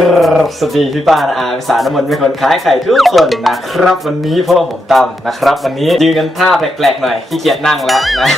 ครับสวัสดีพี่ป้านะอาพิสารน้ำมันต์เป็นคนขายไข่ทุกคนนะครับ วันนี้พ่อผมตั้มนะครับ วันนี้ยืนกันท่าแปลกๆหน่อยขี้เกียจนั่งแล้วนะ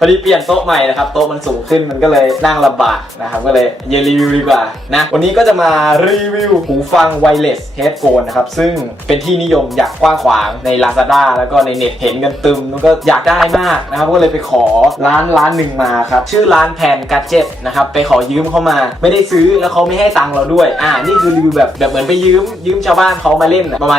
พอดีเปลี่ยนโต๊ะใหม่นะครับโต๊ะมันสูงขึ้นมันก็เลยนั่งลำบากนะครับก็เลยยืนรีวิวดีกว่านะวันนี้ก็จะมารีวิวหูฟังไวเลสเฮดโฟนนะครับซึ่งเป็นที่นิยมอย่างกว้างขวางใน Lazada แล้วก็ในเน็ตเห็นกันตึมแล้วก็อยากได้มากนะครับก็เลยไปขอร้านร้านหนึ่งมาครับชื่อร้านแพนกัจเจ็ตนะครับไปขอยืมเข้ามา ไม่ได้ซื้อแล้วเขาไม่ให้ตังค์เราด้วยอ่านี่คือรีวิวแบบแบบเหมือนไปยืมยืมชาวบ้านเขามาเล่นนะประมา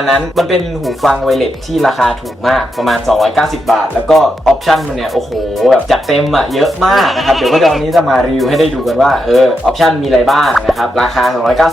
ณนั้น มันเป็นหูฟังไวเลสที่ราคาถูกมากประมาณ 290 บาท แล้วก็ออปชั่นมันเนี่ย โอ้โห แบบจัดเต็มอะเยอะมากนะครับ เดี๋ยวก็จะวันนี้จะมารีวิวให้ได้ดูกันว่า เออ ออปชั่นมีอะไรบ้างนะครับ ราคา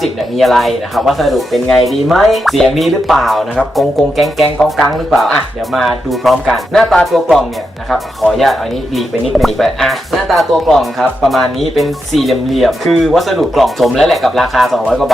290 เนี่ย มีอะไรนะครับ วัสดุเป็นไงดีไหม เสียงดีหรือเปล่านะครับ กงกงแกงแกงกองกังหรือเปล่า อะ เดี๋ยวมาดูพร้อมกัน หน้าตาตัวกล่องเนี่ยนะครับ ขออนุญาตอันนี้หลีไปนิดหนึงไปอะ หน้าตาตัวกล่องครับ ประมาณนี้เป็นสี่เหลี่ยมๆ คือวัสดุกล่องสมแล้วแหละกับราคา 200 กว่าบาท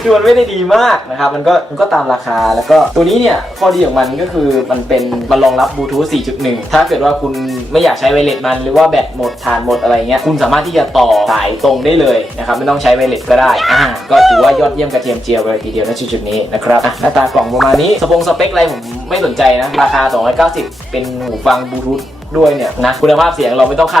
คือมันไม่ได้ดีมากนะครับ มันก็มันก็ตามราคา แล้วก็ตัวนี้เนี่ยข้อดีของมันก็คือมันเป็นมันรองรับบลูทูธ 4.1 ถ้าเกิดว่าคุณไม่อยากใช้ไวเลสมันหรือว่าแบตหมดทานหมดอะไรเงี้ย คุณสามารถที่จะต่อสายตรงได้เลยนะครับ ไม่ต้องใช้ไวเลสก็ได้ อ่า ก็ถือว่ายอดเยี่ยมกระเทียมเจียวเลยทีเดียวนะจุดนี้นะครับหน้าตากล่องประมาณนี้ สปงสเปคอะไรผมไม่สนใจนะ ราคา 290 เป็นหูฟังบลูทูธ ด้วยเนี่ยนะคุณภาพเสียงเราไม่ต้องคา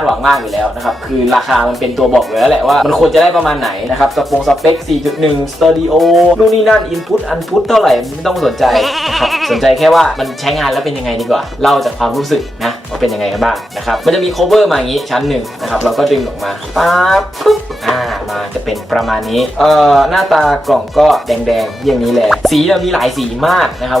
ดหวังมากอยู่แล้วนะครับคือราคามันเป็นตัวบอกอยู่แล้วแหละว่ามันควรจะได้ประมาณไหนนะครับสปงสเปค 4.1สเตอริโอนู่นนี่นั่นอินพุตอันพุตเท่าไหร่ไม่ต้องสนใจนะครับสนใจแค่ว่ามันใช้งานแล้วเป็นยังไงดีกว่าเล่าจากความรู้สึกนะว่าเป็นยังไงกันบ้างนะครับมันจะมี cover มาอย่างนี้ชั้นหนึ่งนะครับเราก็ดึงออกมาปั๊บปุ๊บอ่ามาจะเป็นประมาณนี้เอ่อหน้าตากล่องก็แดงๆอย่างนี้แหละสีเนี่ยมีหลายสีมากนะครับ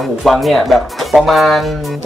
หูฟังเนี่ยแบบประมาณ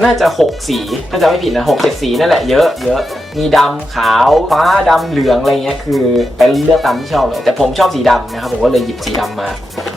น่าจะ 6 สีถ้าจะไม่ผิดนะ6 7สีนั่นแหละเยอะเยอะมีดำขาวฟ้าดำเหลืองอะไรเงี้ยคือไปเลือกตามที่ชอบเลยแต่ผมชอบสีดำนะครับผมก็เลยหยิบสีดำมา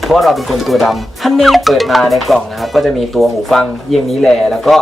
เพราะว่าเราเป็นคนตัวดำฮันเน่เปิดมาในกล่องนะครับก็จะมีตัวหูฟังเยี่ยงนี้แหละแล้วก็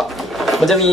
มันจะมี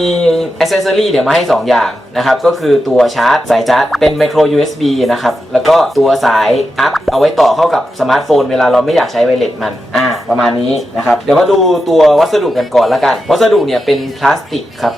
อ c เซสซอรี่เดี๋ยวมาให้ 2 อย่างนะครับ ก็คือตัวชาร์จ สายชาร์จเป็น micro USB นะครับ แล้วก็ตัวสายอัพเอาไว้ต่อเข้ากับสมาร์ทโฟนเวลาเราไม่อยากใช้ไวเลสมัน อ่า ประมาณนี้นะครับ เดี๋ยวมาดูตัววัสดุกันก่อนละกัน วัสดุเนี่ยเป็นพลาสติกครับ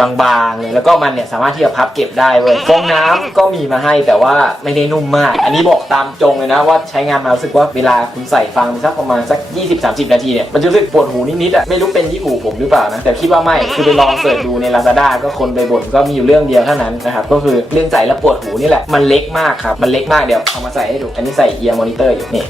บางๆเลยแล้วก็มันเนี่ยสามารถที่จะพับเก็บได้เว้ยฟองน้ำก็มีมาให้แต่ว่าไม่ได้นุ่มมาก อันนี้บอกตามจงเลยนะว่าใช้งานมารู้สึกว่าเวลาคุณใส่ฟังสักประมาณสัก 20-30 นาทีเนี่ยมันจะรู้สึกปวดหูนิดๆอะไม่รู้เป็นที่หูผมหรือเปล่านะแต่คิดว่าไม่คือไปลองเสิร์ชดูใน Lazada ก็คนไปบ่นก็มีอยู่เรื่องเดียวเท่านั้นนะครับก็คือเรื่องใส่แล้วปวดหูนี่แหละมันเล็กมากครับมันเล็กมากเดี๋ยวเอามาใส่ให้ดูอันนี้ใส่เอียร์มอนิเตอร์อยู่นี่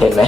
เห็นไหม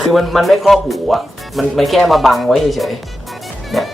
คือมันมันไม่ครอบหูอะมันมันแค่มาบังไว้เฉยๆเนี่ย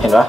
เห็นปะ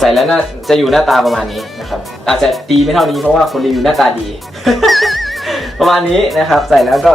ใส่แล้วน่าจะอยู่หน้าตาประมาณนี้นะครับอาจจะดีไม่เท่านี้เพราะว่าคนรีวิวหน้าตาดี ประมาณนี้นะครับ ใส่แล้วก็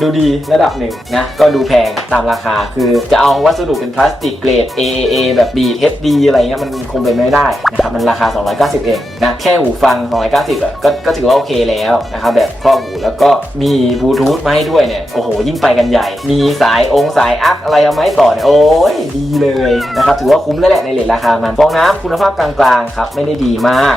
ดูดีระดับหนึ่งนะ ก็ดูแพงตามราคา คือจะเอาวัสดุเป็นพลาสติกเกรด AAA แบบบีด HD อะไรเงี้ยมันคงเป็นไม่ได้นะครับ มันราคา 290 เองนะ แค่หูฟัง 290อะก็ก็ถือว่าโอเคแล้วนะครับ แบบครอบหูแล้วก็มีบลูทูธมาให้ด้วยเนี่ย โอ้โห ยิ่งไปกันใหญ่ มีสายองค์สายอัพอะไรเอาไหมต่อเนี่ย โอ้ยดีเลยนะครับ ถือว่าคุ้มแล้วแหละในเลทราคามันฟองน้ำคุณภาพกลางๆครับ ไม่ได้ดีมาก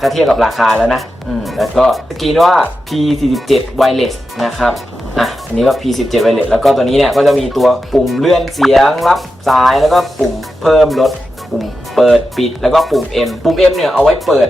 ถ้าเทียบกับราคาแล้วนะ อืม แล้วก็สกรีนว่า P47 Wireless นะครับ อันนี้ก็ P17 Wireless แล้วก็ตัวนี้เนี่ยก็จะมีตัวปุ่มเลื่อนเสียงรับสายแล้วก็ปุ่มเพิ่มลดปุ่มเปิดปิดแล้วก็ปุ่ม M ปุ่ม M เนี่ยเอาไว้เปิด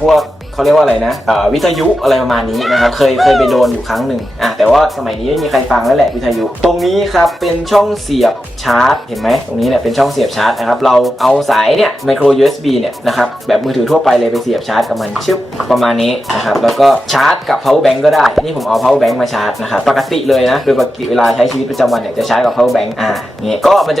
พวก เขาเรียกว่าอะไรนะวิทยุอะไรประมาณนี้นะครับเคยเคยไปโดนอยู่ครั้งหนึ่งอะแต่ว่าสมัยนี้ไม่มีใครฟังแล้วแหละวิทยุ ตรงนี้ครับเป็นช่องเสียบชาร์จ เห็นไหมตรงนี้เนี่ยเป็นช่องเสียบชาร์จนะครับเราเอาสายเนี่ย micro USB เนี่ยนะครับแบบมือถือทั่วไปเลยไปเสียบชาร์จกับมันชึบประมาณนี้นะครับแล้วก็ชาร์จกับ power bank ก็ได้นี่ผมเอา power bank มาชาร์จนะครับปกติเลยนะโดยปกติเวลาใช้ชีวิตประจำวันเนี่ยจะชาร์จกับ power bank อ่าเนี่ก็มันจ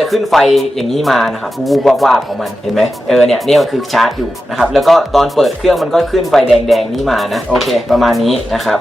ะขึ้นไฟอย่างนี้มานะครับวูบวาบของมันเห็นไหมเออเนี่ยนี่ยคือชาร์จอยู่นะครับแล้วก็ตอนเปิดเครื่องมันก็ขึ้นไฟแดงๆนี่มานะ โอเค ประมาณนี้นะครับ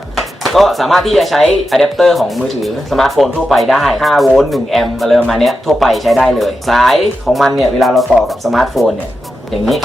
ก็สามารถที่จะใช้อะแดปเตอร์ของมือถือสมาร์ทโฟนทั่วไปได้5โวลต์1แอมป์อะไรประมาณเนี้ยทั่วไปใช้ได้เลย สายของมันเนี่ยเวลาเราต่อกับสมาร์ทโฟนเนี่ยอย่างนี้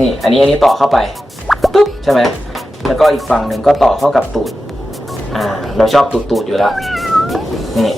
นี่อันนี้อันนี้ต่อเข้าไปปุ๊บใช่ไหมแล้วก็อีกฝั่งหนึ่งก็ต่อเข้ากับตูดอ่าเราชอบตูดตูดๆอยู่แล้วนี่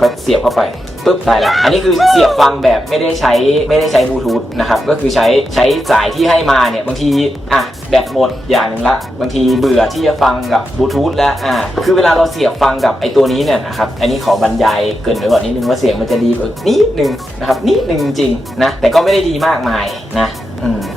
ก็เสียบเข้าไป ปุ๊บได้ละอันนี้คือเสียบฟังแบบไม่ได้ใช้ไม่ได้ใช้บลูทูธนะครับก็คือใช้ใช้สายที่ให้มาเนี่ยบางทีอะแบตหมดอย่างหนึ่งละบางทีเบื่อที่จะฟังกับบลูทูธแล้วอะคือเวลาเราเสียบฟังกับไอตัวนี้เนี่ยนะครับอันนี้ขอบรรยายเกินไว้ก่อนนิดนึงว่าเสียงมันจะดีกว่านิดนึงนะครับนิดนึงจริงนะแต่ก็ไม่ได้ดีมากมายนะ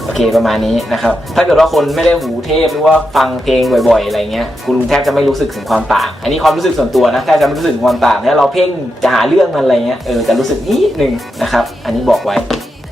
โอเคประมาณนี้นะครับ ถ้าเกิดว่าคนไม่ได้หูเทพหรือว่าฟังเพลงบ่อยๆ อะไรเงี้ย คุณแทบจะไม่รู้สึกถึงความต่าง อันนี้ความรู้สึกส่วนตัวนะแทบจะไม่รู้สึกถึงความต่างถ้าเราเพ่งจะหาเรื่องมันอะไรเงี้ย เออจะรู้สึกนิดนึงนะครับ อันนี้บอกไว้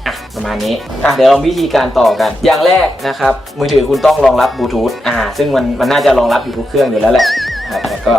อะประมาณนี้ อะ เดี๋ยวลองวิธีการต่อกัน อย่างแรกนะครับ มือถือคุณต้องรองรับบลูทูธ อ่า ซึ่งมันมันน่าจะรองรับอยู่ทุกเครื่องอยู่แล้วแหละครับแล้วก็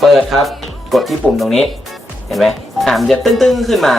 เปิดครับ กดที่ปุ่มตรงนี้ เห็นไหมอ่ามันจะตึ้งๆขึ้นมา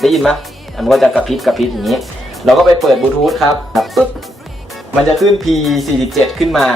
ได้ยินไหมมันก็จะกระพริบกระพริบอย่างนี้ เราก็ไปเปิดบลูทูธครับปึ๊บมันจะขึ้น P47 ขึ้นมา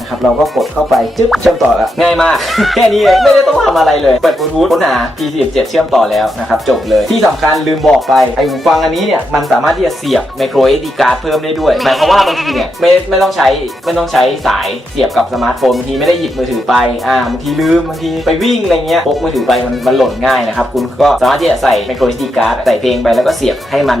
นะครับเราก็กดเข้าไปจึ๊บเชื่อมต่อแล้วง่ายมาก แค่นี้เองไม่ได้ต้องทำอะไรเลย เปิดบลูทูธค้นหา P47 เชื่อมต่อแล้วนะครับจบเลยที่สำคัญลืมบอกไปไอ้หูฟังอันนี้เนี่ยมันสามารถที่จะเสียบ micro SD card เพิ่มได้ด้วยหมายความว่าบางทีเนี่ยไม่ไม่ต้องใช้ไม่ต้องใช้สายเสียบกับสมาร์ทโฟนบางทีไม่ได้หยิบมือถือไปอ่าบางทีลืมบางทีไปวิ่งอะไรเงี้ยพกมือถือไปมันมันหล่นง่ายนะครับคุณก็สามารถที่จะใส่ micro SD card ใส่เพลงไปแล้วก็เสียบให้มัน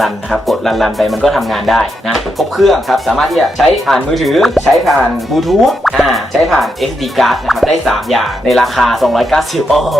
รันนะครับกดรันรันไปมันก็ทำงานได้นะครบเครื่องครับสามารถที่จะใช้ผ่านมือถือใช้ผ่านบลูทูธอ่าใช้ผ่าน SD card นะครับ ได้ 3 อย่างในราคา 290 โอ้โห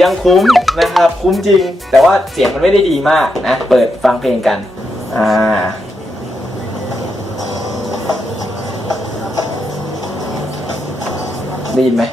ยังคุ้มนะครับ คุ้มจริง แต่ว่าเสียงมันไม่ได้ดีมากนะ เปิดฟังเพลงกัน อ่าได้ยินไหม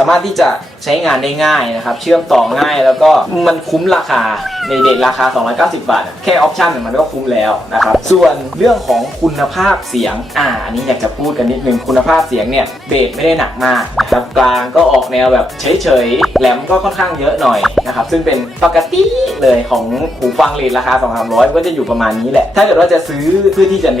ามารถที่จะใช้งานได้ง่ายนะครับ เชื่อมต่อง่ายแล้วก็มันคุ้มราคา ในเด็ดราคา 290 บาท แค่ออปชั่นมันก็คุ้มแล้วนะครับ ส่วนเรื่องของคุณภาพเสียง อ่าอันนี้อยากจะพูดกันนิดนึง คุณภาพเสียงเนี่ยเบสไม่ได้หนักมากนะครับ กลางก็ออกแนวแบบเฉยๆ แหลมก็ค่อนข้างเยอะหน่อยนะครับ ซึ่งเป็นปกติเลยของหูฟังเลทราคา 2-300 ก็จะอยู่ประมาณนี้แหละ ถ้าเกิดว่าจะซื้อเพื่อที่จะเ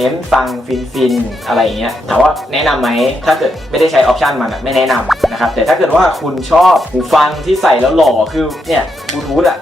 น้นฟังฟินๆ อะไรอย่างเงี้ย ถามว่าแนะนำไหม ถ้าเกิดไม่ได้ใช้ออปชันมันไม่แนะนำนะครับ แต่ถ้าเกิดว่าคุณชอบหูฟังที่ใส่แล้วหล่อ คือเนี่ยบลูทูธอะ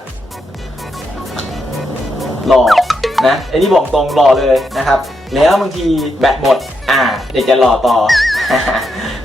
หล่อนะไอ้นี่บอกตรงหล่อเลยนะครับ แล้วบางทีแบตหมด อ่าเดี๋ยวจะหล่อต่อ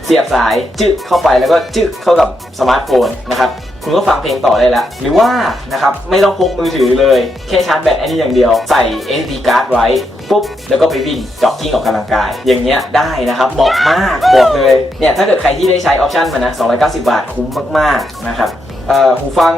เสียบสายจึ๊กเข้าไปแล้วก็จึ๊กเข้ากับสมาร์ทโฟนนะครับคุณก็ฟังเพลงต่อได้แล้ว หรือว่านะครับไม่ต้องพกมือถือเลย แค่ชาร์จแบตอันนี้อย่างเดียว ใส่ SD card ไว้ปุ๊บแล้วก็ไปวิ่งจ็อกกิ้งออกกำลังกาย อย่างเงี้ยได้นะครับเหมาะมากบอกเลยเนี่ยถ้าเกิดใครที่ได้ใช้ออปชันมันนะ290 บาทคุ้มมากๆนะครับ หูฟัง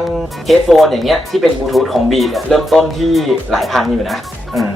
เฮดโฟนอย่างเงี้ยที่เป็นบลูทูธของบีเนี่ยเริ่มต้นที่หลายพันอยู่นะ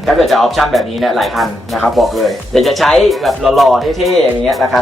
ถ้าเกิดจะออปชั่นแบบนี้เนี่ยหลายพันนะครับบอกเลยเดี๋ยวจะใช้แบบหล่อๆเท่ๆอย่างเงี้ยราคา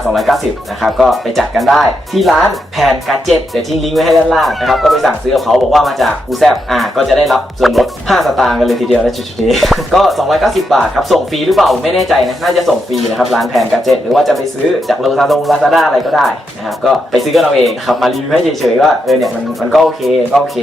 290 นะครับก็ไปจัดกันได้ ที่ร้านแพนกาเจ็ตเดี๋ยวทิ้งลิงก์ไว้ให้ด้านล่างนะครับก็ไปสั่งซื้อเขาบอกว่ามาจากกูแซบอ่าก็จะได้รับส่วนลด 5 สตางค์กันเลยทีเดียวนะจุดๆนี้ ก็ 290 บาทครับส่งฟรีหรือเปล่าไม่แน่ใจนะน่าจะส่งฟรีนะครับร้านแพนกาเจ็ตหรือว่าจะไปซื้อจากโลซาดงลาซาด้าอะไรก็ได้นะครับก็ไปซื้อกันเอาเองครับมารีวิวให้เฉยๆว่าเออเนี่ยมันมันก็โอเคก็โอเค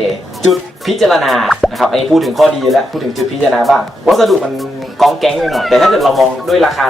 จุดพิจารณานะครับอันนี้พูดถึงข้อดีแล้วพูดถึงจุดพิจารณาบ้าง วัสดุมันกองแก๊งไปหน่อย แต่ถ้าเกิดเรามองด้วยราคา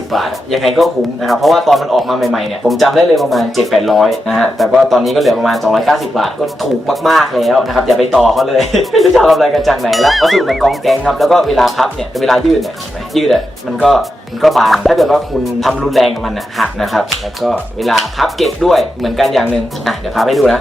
290 บาท ยังไงก็คุ้มนะครับเพราะว่าตอนมันออกมาใหม่ๆเนี่ยผมจำได้เลยประมาณ 7-800 นะฮะแต่ก็ตอนนี้ก็เหลือประมาณ 290 บาทก็ถูกมากๆแล้วนะครับอย่าไปต่อเขาเลยไม่รู้จะเอากำไรกันจากไหนละวัสดุมันกองแก๊งครับแล้วก็เวลาพับเนี่ยเวลายืดเนี่ยเห็นไหมยืดอะมันก็มันก็บาง ถ้าเกิดว่าคุณทำรุนแรงกับมันอะหักนะครับ แล้วก็เวลาพับเก็บด้วยเหมือนกันอย่างหนึ่งอะเดี๋ยวพับให้ดูนะ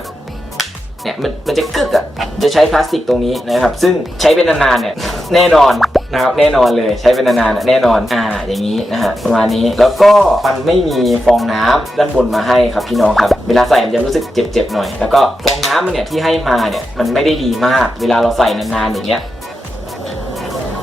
เนี่ยมันมันจะกึกอะจะใช้พลาสติกตรงนี้นะครับ ซึ่งใช้เป็นนานๆเนี่ยแน่นอนนะครับแน่นอนเลยใช้เป็นนานๆแน่นอนอ่าอย่างนี้นะฮะประมาณนี้แล้วก็มันไม่มีฟองน้ำด้านบนมาให้ครับพี่น้องครับ เวลาใส่มันจะรู้สึกเจ็บๆหน่อย แล้วก็ฟองน้ำมันเนี่ยที่ให้มาเนี่ยมันไม่ได้ดีมาก เวลาเราใส่นานๆอย่างเงี้ย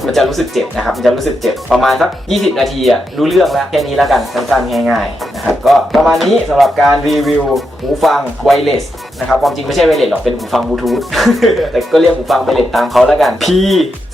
มันจะรู้สึกเจ็บนะครับ มันจะรู้สึกเจ็บประมาณสัก 20 นาทีอะรู้เรื่องแล้วแค่นี้แล้วกันสั้นๆง่ายๆนะครับก็ประมาณนี้สำหรับการรีวิวหูฟังไวเลสนะครับความจริงไม่ใช่ไวเลสหรอกเป็นหูฟังบลูทูธแต่ก็เรียกหูฟังไวเลสตามเขาแล้วกัน P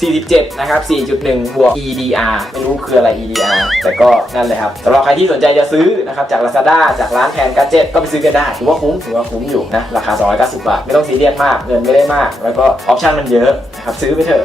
47 นะครับ 4.1 บวก EDR ไม่รู้คืออะไร EDR แต่ก็นั่นเลยครับสำหรับใครที่สนใจจะซื้อนะครับจาก Lazada จากร้านแทนกาเจ็ตก็ไปซื้อกันได้ถือว่าคุ้มถือว่าคุ้มอยู่นะ ราคา 290 บาท ไม่ต้องซีเรียสมาก เงินไม่ได้มาก แล้วก็ออปชั่นมันเยอะนะครับซื้อไปเถอะ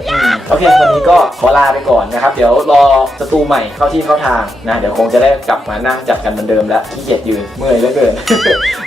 โอเค วันนี้ก็ขอลาไปก่อนนะครับ เดี๋ยวรอสตูใหม่เข้าที่เข้าทางนะเดี๋ยวคงจะได้กลับมานั่งจัดกันเหมือนเดิมแล้วขี้เกียจยืนเมื่อยเหลือเกิน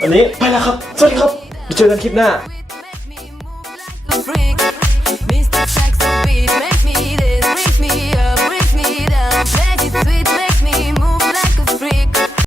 วันนี้ไปแล้วครับสวัสดีครับเจอกันคลิปหน้า